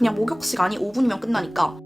그냥 목욕 시간이 5분이면 끝나니까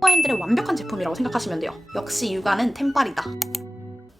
샤워핸들의 완벽한 제품이라고 생각하시면 돼요. 역시 육아는 템빨이다.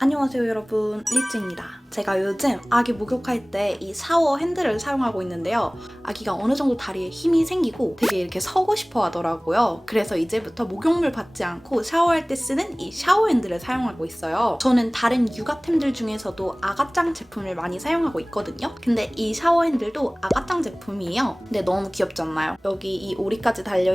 안녕하세요 여러분 리츠입니다. 제가 요즘 아기 목욕할 때 이 샤워 핸들을 사용하고 있는데요. 아기가 어느 정도 다리에 힘이 생기고 되게 이렇게 서고 싶어 하더라고요. 그래서 이제부터 목욕물 받지 않고 샤워할 때 쓰는 이 샤워 핸들을 사용하고 있어요. 저는 다른 육아템들 중에서도 아가짱 제품을 많이 사용하고 있거든요. 근데 이 샤워 핸들도 아가짱 제품이에요. 근데 너무 귀엽지 않나요? 여기 이 오리까지 달려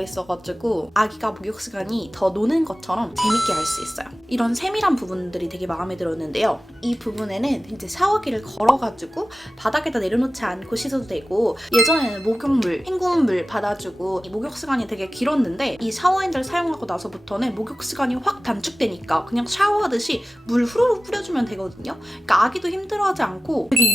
있어가지고 아기가 목욕 시간이 더 노는 것처럼 재밌게 할 수 있어요. 이런 세밀한 부분들이 되게 마음에 들었는데요. 이 부분에는 이제 샤워기를 걸어가지고 바닥에다 내려놓지 않고 씻어도 되고 예전에는 목욕물, 헹굼물 받아주고 이 목욕 시간이 되게 길었는데 이 샤워핸들 사용하고 나서부터는 목욕 시간이 확 단축되니까 그냥 샤워하듯이 물 후루룩 뿌려주면 되거든요. 그러니까 아기도 힘들어하지 않고 되게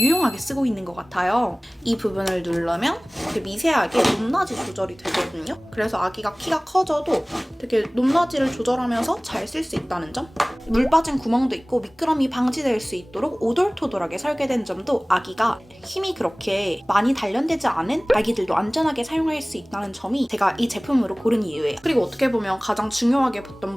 유용하게 쓰고 있는 것 같아요. 이 부분을 누르면 되게 미세하게 높낮이 조절이 되거든요. 그래서 아기가 키가 커져도 되게 높낮이를 조절하면서 잘 쓸 수 있다는 점. 물 빠진 구멍도 있고 미끄럼이 방지될 수 있도록 오돌 토돌하게 설계된 점도 아기가 힘이 그렇게 많이 단련되지 않은 아기들도 안전하게 사용할 수 있다는 점이 제가 이 제품으로 고른 이유예요. 그리고 어떻게 보면 가장 중요하게 봤던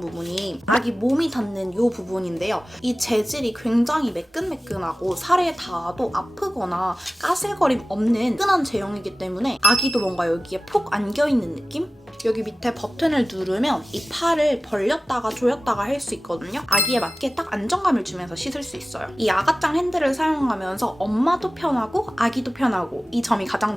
부분이 아기 몸이 닿는 이 부분인데요. 이 재질이 굉장히 매끈매끈하고 살에 닿아도 아프거나 까슬거림 없는 끈한 제형이기 때문에 아기도 뭔가 여기에 폭 안겨있는 느낌? 여기 밑에 버튼을 누르면 이 팔을 벌렸다가 조였다가 할 수 있거든요. 아기에 맞게 딱 안정감을 주면서 씻을 수 있어요. 이 아가짱 핸들을 사용하면서 엄마도 편하고 아기도 편하고 이 점이 가장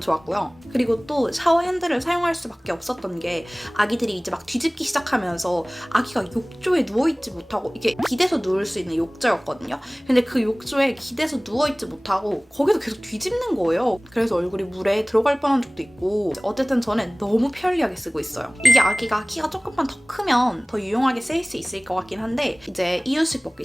좋았고요. 그리고 또 샤워 핸들을 사용할 수밖에 없었던 게 아기들이 이제 막 뒤집기 시작하면서 아기가 욕조에 누워있지 못하고 이게 기대서 누울 수 있는 욕조였거든요. 근데 그 욕조에 기대서 누워있지 못하고 거기서 계속 뒤집는 거예요. 그래서 얼굴이 물에 들어갈 뻔한 적도 있고 어쨌든 저는 너무 편리하게 쓰고 있어요. 이게 아기가 키가 조금만 더 크면 더 유용하게 쓰일 수 있을 것 같긴 한데 이제 이유식 먹기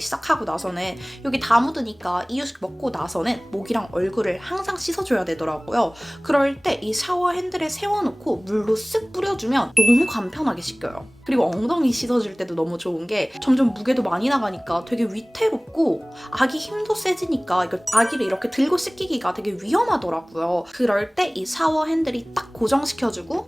시작하고 나서는 여기 다 묻으니까 이유식 먹고 나서는 목이랑 얼굴을 항상 씻어줘야 되더라고요. 그럴 때 이 샤워 핸들에 세워놓고 물로 쓱 뿌려주면 너무 간편하게 씻겨요. 그리고 엉덩이 씻어줄 때도 너무 좋은 게 점점 무게도 많이 나가니까 되게 위태롭고 아기 힘도 세지니까 이걸 아기를 이렇게 들고 씻기기가 되게 위험하더라고요. 그럴 때 이 샤워 핸들이 딱 고정시켜주고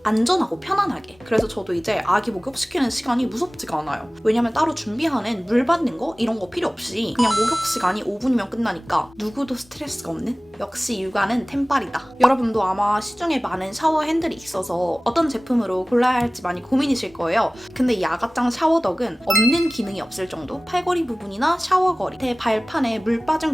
안전하고 편안하게. 그래서 저도 이제 아기 목욕시키는 시간이 무섭지가 않아요. 왜냐면 따로 준비하는 물 받는 거 이런 거 필요 없이 그냥 목욕 시간이 5분이면 끝나니까 누구도 스트레스가 없는? 역시 육아는 템빨이다. 여러분도 아마 시중에 많은 샤워 핸들이 있어서 어떤 제품으로 골라야 할지 많이 고민이실 거예요. 근데 이 아가짱 샤워덕은 없는 기능이 없을 정도 팔걸이 부분이나 샤워거리, 대 발판에 물 빠진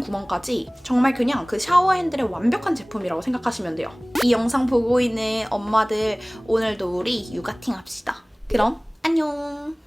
구멍까지 정말 그냥 그 샤워 핸들의 완벽한 제품이라고 생각하시면 돼요. 이 영상 보고 있는 엄마들 오늘도 우리 육아팅 합시다. 그럼 안녕.